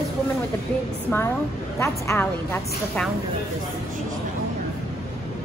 this woman with a big smile? That's Ally. That's the founder of this.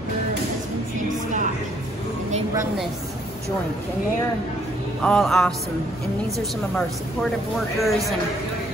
Her husband's name's Scott. And they run this joint. And they're all awesome. And these are some of our supportive workers. And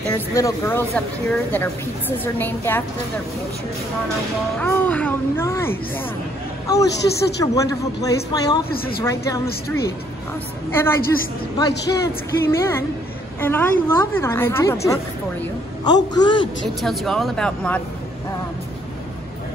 there's little girls up here that our pizzas are named after. Their pictures are on our walls. Oh, how nice. Yeah. Oh, it's just such a wonderful place. My office is right down the street. Awesome. And I just, by chance, came in and I love it. I'm I addicted. have a book for you. Oh, good. It tells you all about mod um,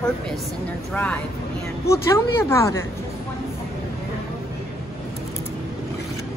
purpose and their drive. And Well, tell me about it.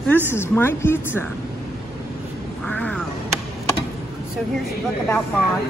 This is my pizza. Wow. so here's a book about mod,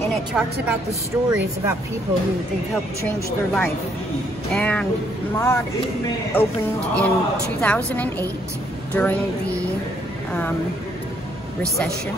and it talks about the stories about people who they've helped change their life. And mod opened in 2008 during the um, recession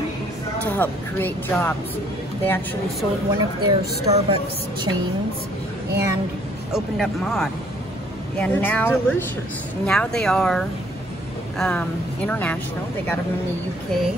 to help create jobs. They actually sold one of their Starbucks chains and opened up mod. And It's now delicious. now they are um, international. They got them in the UK.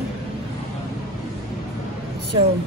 So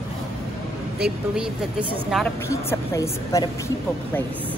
they believe that this is not a pizza place, but a people place.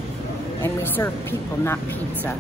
And we serve people, not pizza.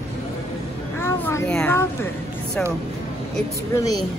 Oh, I Yeah. love it. So it's really,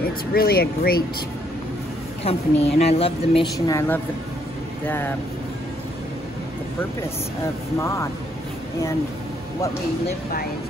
it's really a great company. And I love the mission. I love the, the, the purpose of MOD. And what we live by is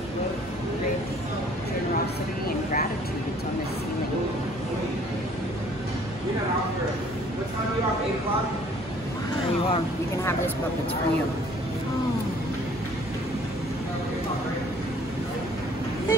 grace, generosity, and gratitude. It's on the ceiling. What time are you off? 8 o'clock? There you are. You can have this book. It's for you.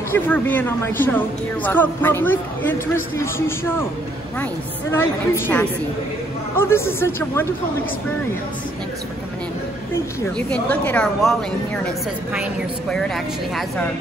Thank you for being on my show. You're it's welcome. called My Public Interest Issue Show. Nice. And I My appreciate it. Oh, this is such a wonderful experience. Thanks for coming in. Thank you. You can look at our wall in here and it says Pioneer Square. It actually has our, it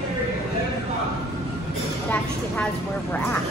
actually has where we're at.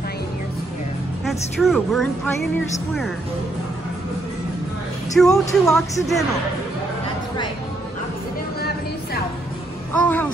Pioneer Square. That's true. We're in Pioneer Square. 202 Occidental. That's right.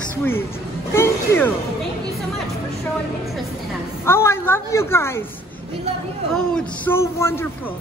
Sweet. Thank you. Thank you so much for showing interest in us. Oh, I love you guys. We love you. Oh, it's so wonderful.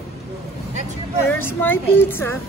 That's your book. There's my Okay. pizza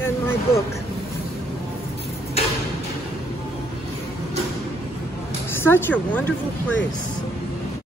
and my book. Such a wonderful place.